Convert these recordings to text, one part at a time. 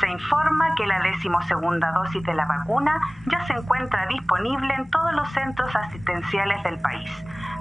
Se informa que la decimosegunda dosis de la vacuna ya se encuentra disponible en todos los centros asistenciales del país.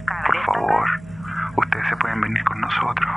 Cabe Por destacar favor, ustedes se pueden venir con nosotros.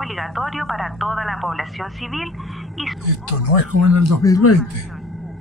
obligatorio para toda la población civil y su Esto no es como en el 2020.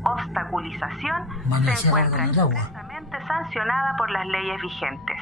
obstaculización se encuentra expresamente sancionada por las leyes vigentes.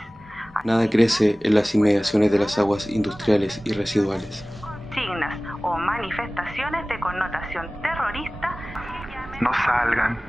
Nada crece en las inmediaciones de las aguas industriales y residuales. Manifestaciones de connotación terrorista No salgan,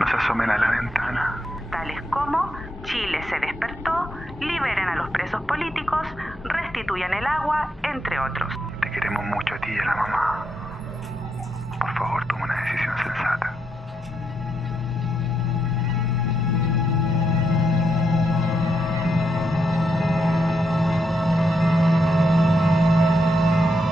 no se asomen a la ventana. tales como Chile se despertó, liberen a los presos políticos, restituyan el agua, entre otros. Te queremos mucho a ti y a la mamá.